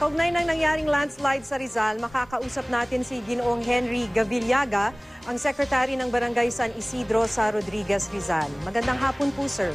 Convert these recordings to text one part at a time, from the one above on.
Kaugnay ng nangyaring landslide sa Rizal, makakausap natin si Ginoong Henry Gavillaga, ang Secretary ng Barangay San Isidro sa Rodriguez, Rizal. Magandang hapon po, sir.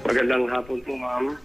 Magandang hapon po, ma'am.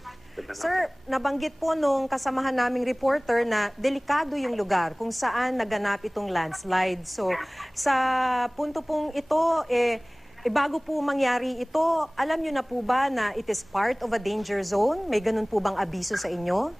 Sir, nabanggit po nung kasamahan naming reporter na delikado yung lugar kung saan naganap itong landslide. So, sa punto pong ito, eh, eh, bago po mangyari ito, alam nyo na po ba na it is part of a danger zone? May ganun po bang abiso sa inyo?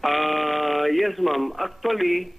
Ah, yes, ma'am. Actually,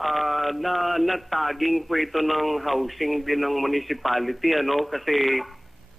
ah, na nataging po ito ng housing din ng municipality, ano, kasi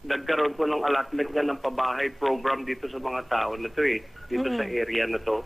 nagkaroon po ng allotment nga ng pabahay program dito sa mga tao na to eh, dito sa area na to.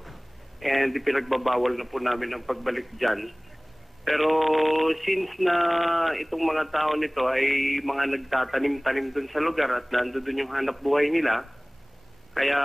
And ipinagbabawal na po namin ang pagbalik dyan. Pero since na itong mga tao nito ay mga nagtatanim-tanim dun sa lugar at nandun yung hanap buhay nila, kaya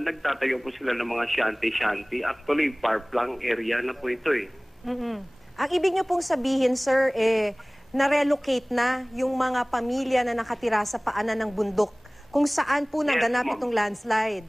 nagtatayo po sila ng mga shanty-shanty. Actually, parplang area na po ito eh. mm Ang ibig niyo pong sabihin, sir, eh, na-relocate na yung mga pamilya na nakatira sa paanan ng bundok kung saan po Yes, naganap ma'am. itong landslide.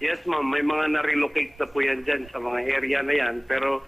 Yes ma'am, may mga na-relocate na po yan dyan sa mga area na yan. Pero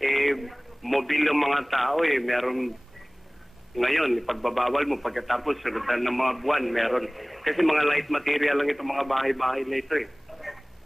eh, mobile ang mga tao eh. Meron ngayon, pagbabawal mo pagkatapos sundan ng mga buwan, meron. Kasi mga light material lang itong mga bahay-bahay na ito eh.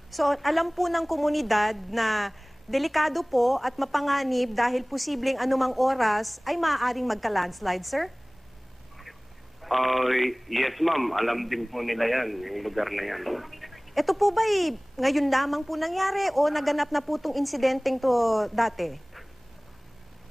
So, alam po ng komunidad na delikado po at mapanganib dahil posibleng anumang oras ay maaaring magka-landslide, sir? Ah, yes ma'am, alam din po nila yan, yung lugar na yan. Ito po ba ngayon lamang po nangyari o naganap na po itong insidenteng to dati?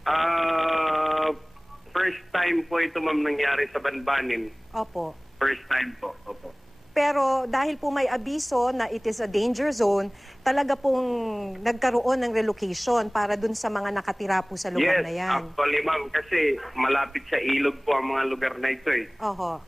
Ah, first time po ito ma'am nangyari sa Banbanin. Opo. First time po. Opo. Pero dahil po may abiso na it is a danger zone, talaga pong nagkaroon ng relocation para dun sa mga nakatira po sa lugar yes, na yan. actually ma'am, kasi malapit sa ilog po ang mga lugar na ito eh. Oho.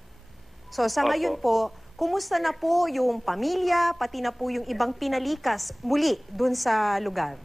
So sa Opo. ngayon po, kumusta na po yung pamilya, pati na po yung ibang pinalikas muli dun sa lugar?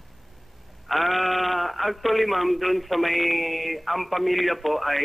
Ah, actually ma'am, doon sa may ang pamilya po ay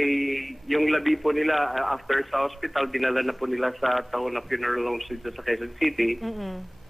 yung labi po nila ah, after sa hospital dinala na po nila sa taon na funeral home dito sa Quezon City.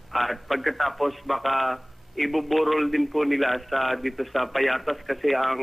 At pagkatapos baka ibuburol din po nila sa dito sa Payatas kasi ang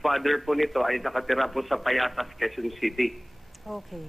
father po nito ay nakatira po sa Payatas, Quezon City. Okay.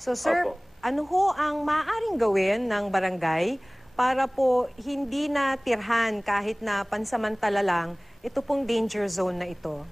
So sir, Opo. ano ho ang maaaring gawin ng barangay para po hindi na tirhan kahit na pansamantala lang ito pong danger zone na ito?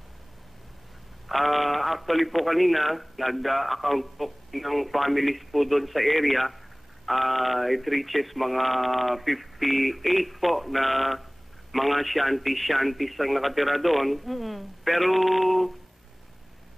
Ah, actually po kanina, nag-account po ng families po doon sa area. Ah, it reaches mga 58 po na mga shanty-shanties ang nakatira doon. Mm-mm. Pero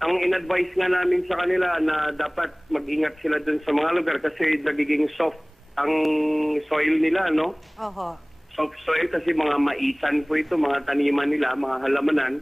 ang in-advise nga namin sa kanila na dapat mag-ingat sila doon sa mga lugar kasi nagiging soft ang soil nila, no? Oho. soft soil kasi mga maisan po ito, mga taniman nila, mga halamanan.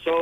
So,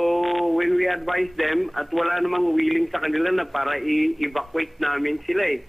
when we advise them at wala namang willing sa kanila na para i-evacuate namin sila eh.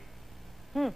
Hmm.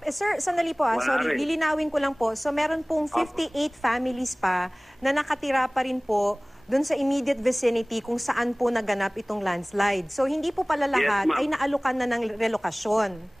Eh, sir, sandali po ah. Wala Sorry, rin. lilinawin ko lang po. So meron pong 58 families pa na nakatira pa rin po doon sa immediate vicinity kung saan po naganap itong landslide. So hindi po pala lahat ma'am. ay naalukan na ng relokasyon.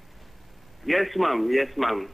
Yes, ma'am. Yes, ma'am.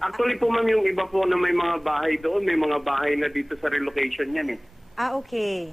Actually po, ma'am, yung iba po na may mga bahay doon, may mga bahay na dito sa relocation yan eh. Ah, okay.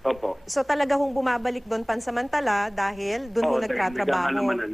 Opo. So talaga hong bumabalik doon pansamantala dahil doon ho Oo, dahil nagtatrabaho. naghahalamanan.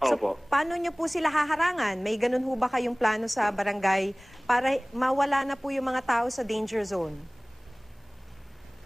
So Opo. paano nyo po sila haharangan? May ganun ho ba kayong plano sa barangay para mawala na po yung mga tao sa danger zone?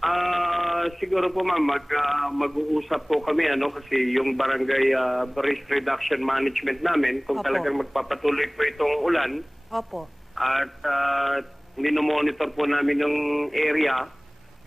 Ah, siguro po ma'am, mag, ah, mag-uusap po kami ano kasi yung barangay ah, risk reduction management namin kung Opo. talagang magpapatuloy po itong ulan Opo. at uh, minomonitor po namin yung area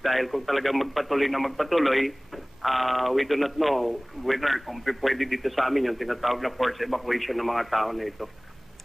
dahil kung talagang magpatuloy na magpatuloy, ah, we do not know whether kung pwede dito sa amin yung tinatawag na forced evacuation ng mga tao na ito.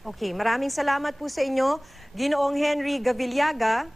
Okay, maraming salamat po sa inyo, Ginoong Henry Gavillaga,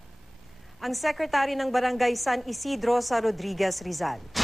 ang Secretary ng Barangay San Isidro sa Rodriguez, Rizal.